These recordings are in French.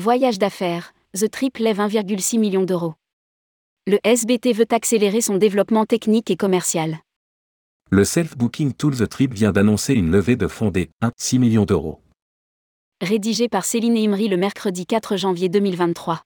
Voyage d'affaires, The Trip lève 1,6 million d'euros. Le SBT veut accélérer son développement technique et commercial. Le self-booking tool The Trip vient d'annoncer une levée de fonds des 1,6 millions d'euros. Rédigé par Céline Imri le mercredi 4 janvier 2023.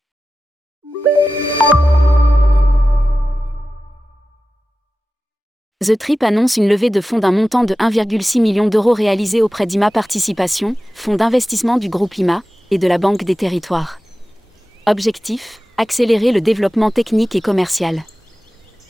The Trip annonce une levée de fonds d'un montant de 1,6 million d'euros réalisé auprès d'IMA Participation, fonds d'investissement du groupe IMA, et de la Banque des Territoires. Objectif accélérer le développement technique et commercial.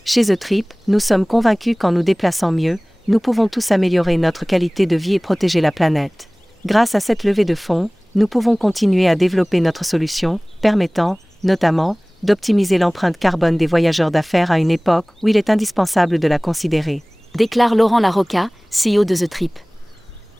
Chez The Trip, nous sommes convaincus qu'en nous déplaçant mieux, nous pouvons tous améliorer notre qualité de vie et protéger la planète. Grâce à cette levée de fonds, nous pouvons continuer à développer notre solution, permettant, notamment, d'optimiser l'empreinte carbone des voyageurs d'affaires à une époque où il est indispensable de la considérer. Déclare Laurent Larocca, CEO de The Trip.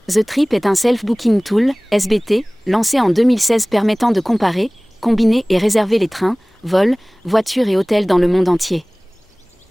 The Trip est un self-booking tool, SBT, lancé en 2016 permettant de comparer, combiner et réserver les trains, vols, voitures et hôtels dans le monde entier.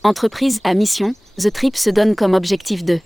Entreprise à mission, The Trip se donne comme objectif de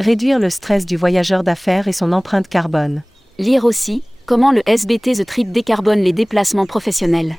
réduire le stress du voyageur d'affaires et son empreinte carbone. Lire aussi comment le SBT The Trip décarbone les déplacements professionnels.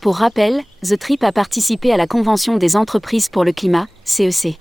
Pour rappel, The Trip a participé à la Convention des entreprises pour le climat, CEC.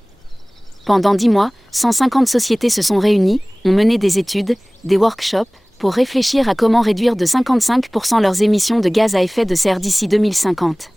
Pendant dix mois, 150 sociétés se sont réunies, ont mené des études, des workshops, pour réfléchir à comment réduire de 55% leurs émissions de gaz à effet de serre d'ici 2050.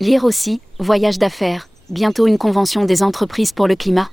Lire aussi, Voyage d'affaires, bientôt une convention des entreprises pour le climat.